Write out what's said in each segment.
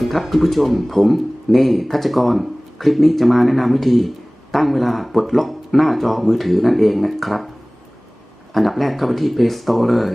ดีครับคุณผู้ชม ผมเนทัชกร คลิปนี้จะมาแนะนำวิธี ตั้งเวลาปลดล็อกหน้าจอมือถือนั่นเองนะครับ อันดับแรกเข้าไปที่ Play Store เลย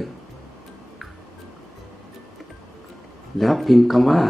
แล้วพิมพ์คำว่า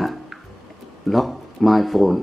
lock my phone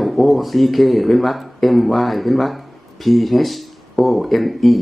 L O C K เว้นวรรค M Y เว้นวรรค P H O N E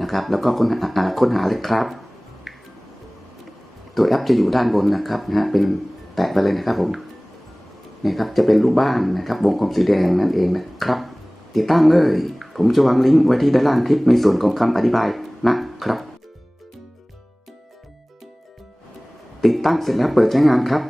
นะครับ แล้วก็ค้นหาค้นหาเลยครับ ตัวแอปจะอยู่ด้านบนนะครับนะฮะเป็น แตะไปเลยนะครับผมนี่ครับจะเป็นรูปบ้านนะครับ วงกลมสีแดงนั่นเองนะครับ ติดตั้งเลย ผมจะวางลิงก์ไว้ที่ด้านล่างคลิปในส่วนของคำอธิบายนะครับ ติดตั้งเสร็จแล้วเปิดใช้งานครับ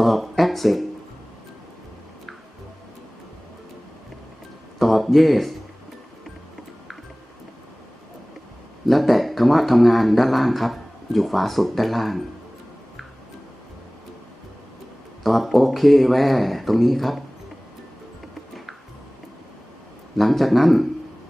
ตอบ accept ตอบ yes แล้วแตะคำว่าทำงานด้านล่างครับ อยู่ขวาสุดด้านล่าง ตอบโอเคแวร์ตรงนี้ครับ หลังจากนั้น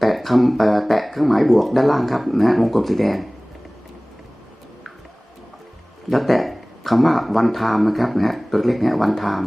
แตะคำเอ่อแตะเครื่องหมายบวกด้านล่างครับนะวงกลมสีแดง แล้วแตะคำว่า one time นะครับนะฮะตัวเล็กเนี่ย one time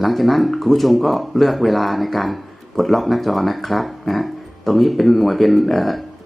หลังจากนั้นคุณผู้ชมก็เลือกเวลาในการปลดล็อกหน้าจอนะครับนะตรงนี้เป็นหน่วยเป็น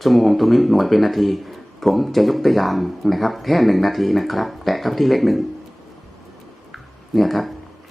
ชั่วโมง ตรงนี้หน่วยเป็นนาที ผมจะยกตัวอย่างนะครับ แค่หนึ่งนาทีนะครับ แตะเข้าที่เลขหนึ่งเนี่ยครับ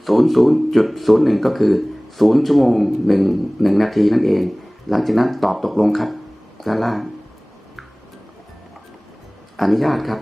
ศูนย์ศูนย์จุดศูนย์หนึ่งก็คือศูนย์ชั่วโมงหนึ่งหนึ่งนาทีนั่นเอง หลังจากนั้นตอบตกลงครับด้านล่าง อนุญาตครับ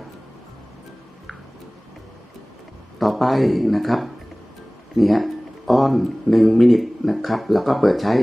ต่อไปนะครับนี่ฮะออนหนึ่งมินิทนะครับ แล้วก็เปิดใช้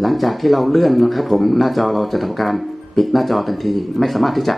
หลังจากที่เราเลื่อนนะครับ ผมหน้าจอเราจะทำการปิดหน้าจอทันที ไม่สามารถที่จะ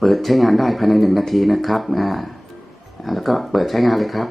เปิดใช้งานได้ภายในหนึ่งนาทีนะครับอ่าแล้วก็เปิดใช้งานเลยครับ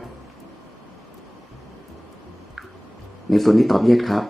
ในส่วนนี้ตอบเยสครับ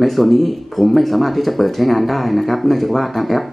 ในส่วนนี้ผมไม่สามารถที่จะเปิดใช้งานได้นะครับ เนื่องจากว่าทางแอป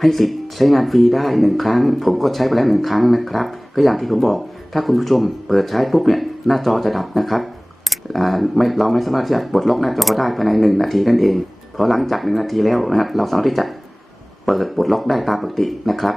ให้สิทธิ์ใช้งานฟรีได้หนึ่งครั้ง ผมก็ใช้ไปแล้วหนึ่งครั้งนะครับ ก็อย่างที่ผมบอก ถ้าคุณผู้ชมเปิดใช้ปุ๊บเนี่ยหน้าจอจะดับนะครับไม่เราไม่สามารถที่จะปลดล็อกหน้าจอได้ภายในหนึ่งนาทีนั่นเองพอหลังจากหนึ่งนาทีแล้วนะครับเราสามารถที่จะ เปิดปลดล็อกได้ตามปกตินะครับ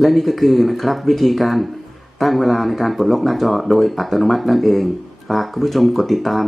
และนี่ก็คือนะครับวิธีการตั้งเวลาในการปลดล็อกหน้าจอโดยอัตโนมัตินั่นเองฝากคุณผู้ชมกดติดตาม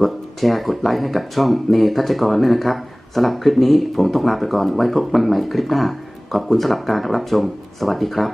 กดแชร์กดไลค์ให้กับช่องเนทัชกรด้วยนะครับสำหรับคลิปนี้ผมต้องลาไปก่อนไว้พบกันใหม่คลิปหน้า ขอบคุณสำหรับการรับชม สวัสดีครับ